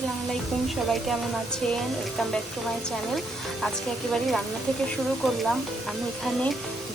আসসালামু আলাইকুম, সবাই কেমন আছেন? Welcome back to my channel আজকে একেবারেই রান্না থেকে শুরু করলাম। আমি এখানে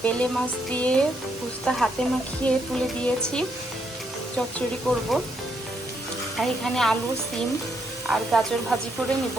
বেলে মাছ দিয়ে পুস্তা হাতে মাখিয়ে তুলে দিয়েছি। চচ্চড়ি করব। আর এখানে আলু, সিম আর গাজর ভাজি করে নিব।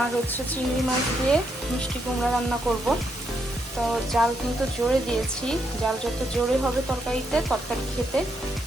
আর হচ্ছে চিংড়ি মাছ দিয়ে মিষ্টি কুমড়া রান্না করব। তো জাল কিন্তু জোরে দিয়েছি। জাল যত জোরে হবে তরকারিতে, তরকারি খেতে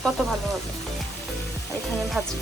তত ভালো হবে। এখানে ভাজি।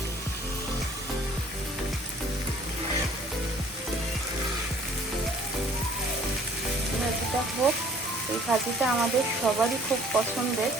ভাজিটা হোক, এই ভাজিটা আমাদের সবারই খুব পছন্দের।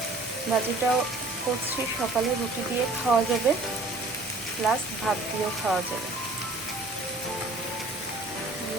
ভাজিটাও করছি, সকালে রুটি দিয়ে খাওয়া যাবে প্লাস ভাত দিয়েও খাওয়া যাবে।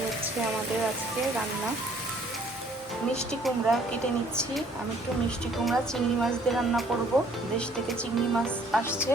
হচ্ছে আমাদের আজকে রান্না। মিষ্টি কুমড়া কেটে নিচ্ছি। আমি একটু মিষ্টি কুমড়া, চিংড়ি মাছ দিয়ে রান্না করব। দেশ থেকে চিংড়ি মাছ আসছে।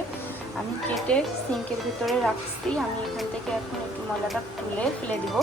আমি কেটে সিঙ্কের ভিতরে রাখছি। আমি এখান থেকে এখন একটু ময়লাটা তুলে ফেলে দিব।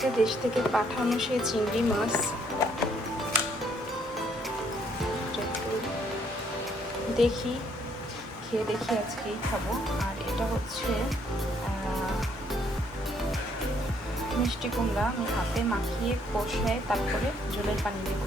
যে দেশ থেকে পাঠানো সেই চিংড়ি মাছ। দেখি, খেয়ে দেখি আজকেই খাব। আর এটা হচ্ছে মিষ্টি কুমড়া। আমি হাতে মাখিয়ে কষায় তারপরে জলের পানি দেব।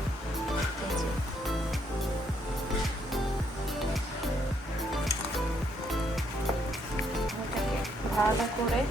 ভালো করে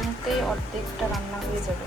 মাখানোতে অর্ধেকটা রান্না হয়ে যাবে।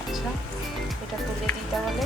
আচ্ছা এটা তুলে দিই তাহলে।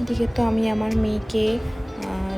এদিকে তো আমি আমার মেয়েকে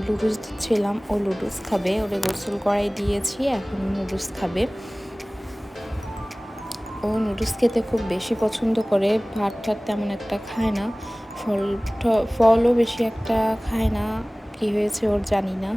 লুডুস দিচ্ছিলাম। ও লুডুস খাবে, ওরে গোসল করাই দিয়েছি, এখন নুডলস খাবে। ও নুডলস খেতে খুব বেশি পছন্দ করে ভাত ঠাত তেমন একটা খায় না। ফল ফলও বেশি একটা খায় না। কি হয়েছে ওর জানি না।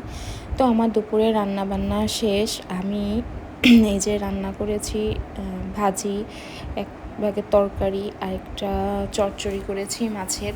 তো আমার দুপুরে রান্না বান্না শেষ। আমি এই যে রান্না করেছি ভাজি এক ব্যাগের তরকারি আর একটা চচ্চড়ি করেছি মাছের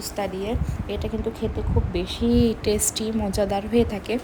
উস্তা দিয়ে। এটা কিন্তু খেতে খুব বেশি টেস্টি মজাদার হয়ে থাকে।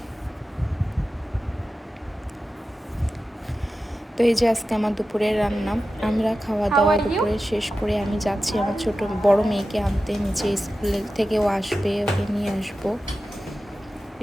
তো এই যে আজকে আমার দুপুরের রান্না আমরা খাওয়া দাওয়া দুপুরে শেষ করে আমি যাচ্ছি আমার ছোট বড় মেয়েকে আনতে। নিচে স্কুল থেকে ও আসবে ওকে নিয়ে আসব।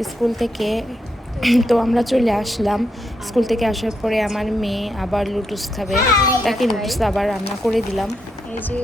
স্কুল থেকে, তো আমরা চলে আসলাম। স্কুল থেকে আসার পরে আমার মেয়ে আবার লুটুস খাবে। তাকে লুটুস আবার রান্না করে দিলাম। এই যে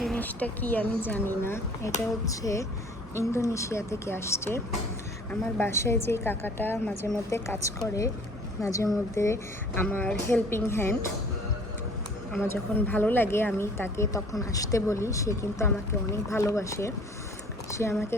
জিনিসটা কি আমি জানি না, এটা হচ্ছে ইন্দোনেশিয়া থেকে আসছে। আমার বাসায় যে কাকাটা মাঝে মধ্যে কাজ করে, মাঝে মধ্যে আমার হেল্পিং হ্যান্ড আমার যখন ভালো লাগে আমি তাকে তখন আসতে বলি। সে কিন্তু আমাকে অনেক ভালোবাসে। সে আমাকে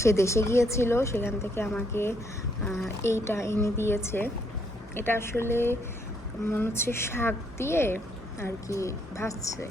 সে দেশে গিয়েছিল সেখান থেকে আমাকে এইটা এনে দিয়েছে। এটা আসলে মনে হচ্ছে শাক দিয়ে আর কি ভাজছে।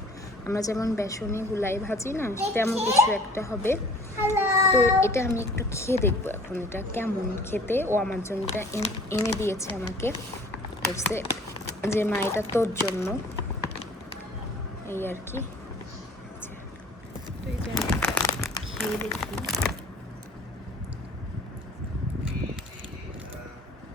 আমরা যেমন বেসনে গুলাই ভাজি না তেমন কিছু একটা হবে। তো এটা আমি একটু খেয়ে দেখব এখন এটা কেমন খেতে। ও আমার জন্য এটা এনে দিয়েছে আমাকে। বলছে যে মা এটা তোর জন্য। এই আর কি। আচ্ছা, তো এটা খেয়ে দেখি।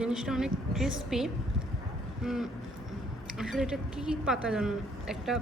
জিনিসটা অনেক ক্রিস্পি আসলে এটা কি পাতা জানো? একটা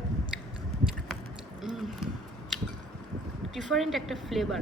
ডিফারেন্ট একটা ফ্লেভার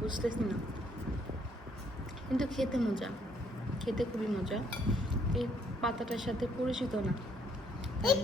বুঝতেছি না। কিন্তু খেতে মজা খেতে খুবই মজা। এই পাতাটার সাথে পরিচিত না। এই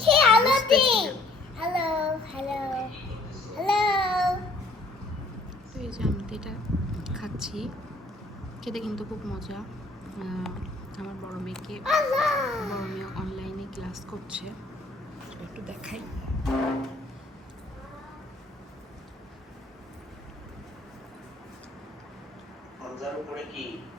যে আমি এটা খাচ্ছি খেতে কিন্তু খুব মজা। আমার বড় মেয়েকে বড় মেয়ে অনলাইনে ক্লাস করছে। একটু দেখাই।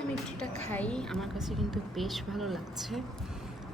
আমি একটুটা খাই। আমার কাছে কিন্তু বেশ ভালো লাগছে।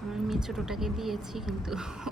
আমার মেয়ে ছোটোটাকে দিয়েছি কিন্তু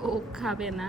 ও খাবে না।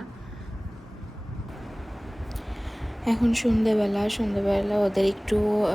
এখন সন্ধেবেলা সন্ধেবেলা ওদের একটু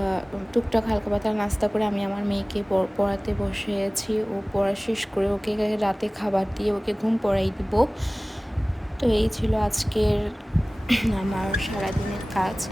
টুকটাক হালকা পাতলা নাস্তা করে আমি আমার মেয়েকে পড়- পড়াতে বসেছি ও পড়া শেষ করে ওকে রাতে খাবার দিয়ে ওকে ঘুম পড়াই দিব। তো এই ছিল আজকের আমার সারাদিনের কাজ।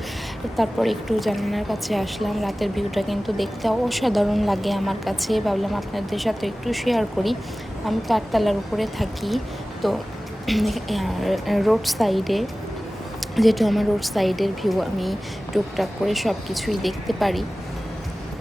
তারপর একটু জানালার কাছে আসলাম। রাতের ভিউটা কিন্তু দেখতে অসাধারণ লাগে আমার কাছে। ভাবলাম আপনাদের সাথে একটু শেয়ার করি। আমি তো আটতলার উপরে থাকি। তো রোড সাইডে যেহেতু আমার রোড সাইডের ভিউ আমি টুকটাক করে সব কিছুই দেখতে পারি।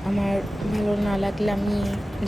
আমার ভালো না লাগলে আমি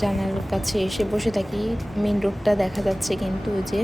জানালার কাছে এসে বসে থাকি। মেন রোডটা দেখা যাচ্ছে কিন্তু যে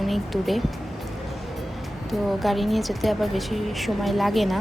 অনেক দূরে। তো গাড়ি নিয়ে যেতে আবার বেশি সময় লাগে না।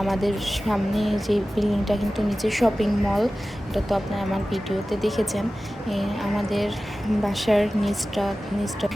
আমাদের সামনে যে বিল্ডিংটা কিন্তু নিচে শপিং মল এটা তো আপনারা আমার ভিডিওতে দেখেছেন। আমাদের বাসার নিচটা নিচটা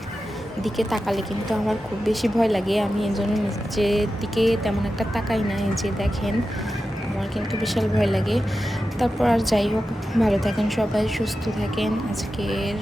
দিকে তাকালে কিন্তু আমার খুব বেশি ভয় লাগে। আমি এই জন্য নিচের দিকে তেমন একটা তাকাই না, এই যে দেখেন, আমার কিন্তু বিশাল ভয় লাগে। তারপর আর যাই হোক, ভালো থাকেন সবাই, সুস্থ থাকেন। আজকের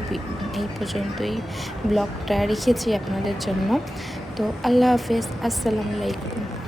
এই পর্যন্তই ব্লগটা রেখেছি আপনাদের জন্য। তো আল্লাহ হাফেজ, আসসালামু আলাইকুম।